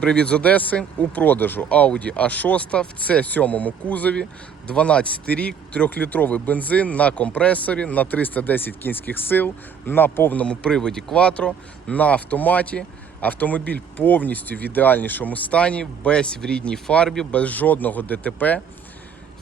Привіт з Одеси. У продажу Audi A6 в C7 кузові, 12 рік, 3-літровий бензин на компресорі, на 310 кінських сил, на повному приводі Quattro, на автоматі. Автомобіль повністю в ідеальнішому стані, без в рідній фарбі, без жодного ДТП.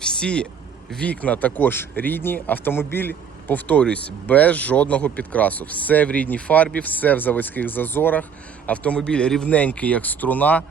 Всі вікна також рідні. Автомобіль, повторюсь, без жодного підкрасу. Все в рідній фарбі, все в заводських зазорах. Автомобіль рівненький, як струна,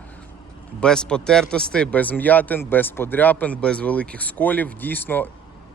без потертостей, без м'ятин, без подряпин, без великих сколів. Дійсно,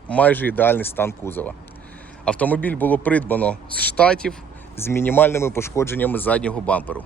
майже ідеальний стан кузова. Автомобіль було придбано з штатів з мінімальними пошкодженнями заднього бамперу.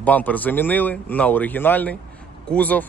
Бампер замінили на оригінальний, кузов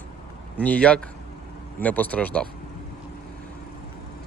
ніяк не постраждав.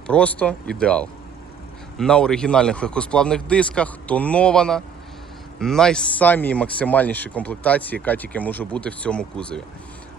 Просто ідеал. На оригінальних легкосплавних дисках, тонована, найсамій максимальніші комплектації, яка тільки може бути в цьому кузові.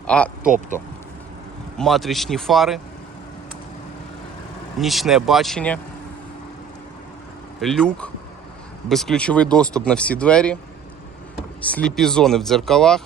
А тобто матричні фари, нічне бачення, люк, безключовий доступ на всі двері, сліпі зони в дзеркалах,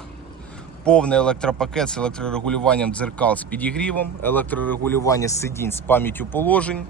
повний електропакет з електрорегулюванням дзеркал з підігрівом, електрорегулювання сидінь з пам'яттю положень,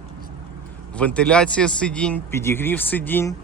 вентиляція сидінь, підігрів сидінь.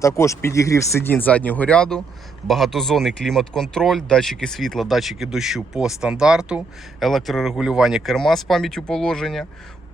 Також підігрів сидінь заднього ряду, багатозонний клімат-контроль, датчики світла, датчики дощу по стандарту, електрорегулювання керма з пам'яттю положення,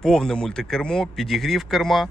повне мультикермо, підігрів керма,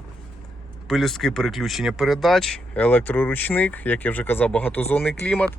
пелюстки переключення передач, електроручник, як я вже казав, багатозонний клімат,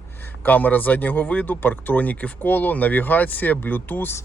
камера заднього виду, парктроніки в коло, навігація, Bluetooth,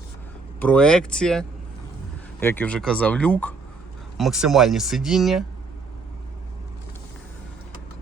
проекція, як я вже казав, люк, максимальні сидіння.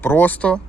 Просто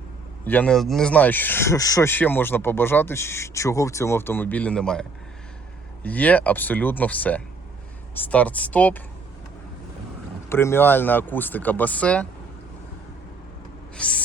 я не, не знаю, що, ще можна побажати, чого в цьому автомобілі немає. Є абсолютно все. Старт-стоп, преміальна акустика басе.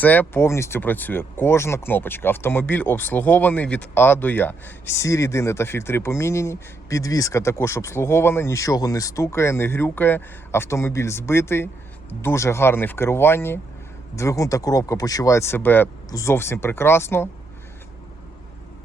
Все повністю працює. Кожна кнопочка. Автомобіль обслугований від А до Я. Всі рідини та фільтри поміняні. Підвізка також обслугована, нічого не стукає, не грюкає. Автомобіль збитий, дуже гарний в керуванні. Двигун та коробка почувають себе зовсім прекрасно.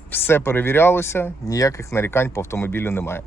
Все перевірялося, ніяких нарікань по автомобілю немає.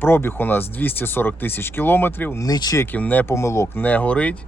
Пробіг у нас 240 тисяч кілометрів, ні чеків, ні помилок не горить.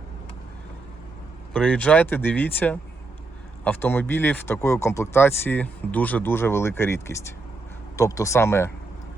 Приїжджайте, дивіться. Автомобілів такої комплектації дуже-дуже велика рідкість. Тобто саме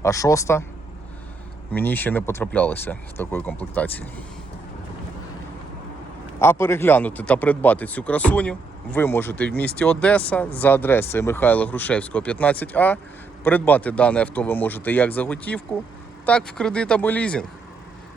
А6 мені ще не потраплялося в такої комплектації. А переглянути та придбати цю красуню ви можете в місті Одеса за адресою Михайла Грушевського, 15А. Придбати дане авто ви можете як за готівку, так в кредит або лізинг.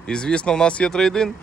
І звісно, в нас є трейдин.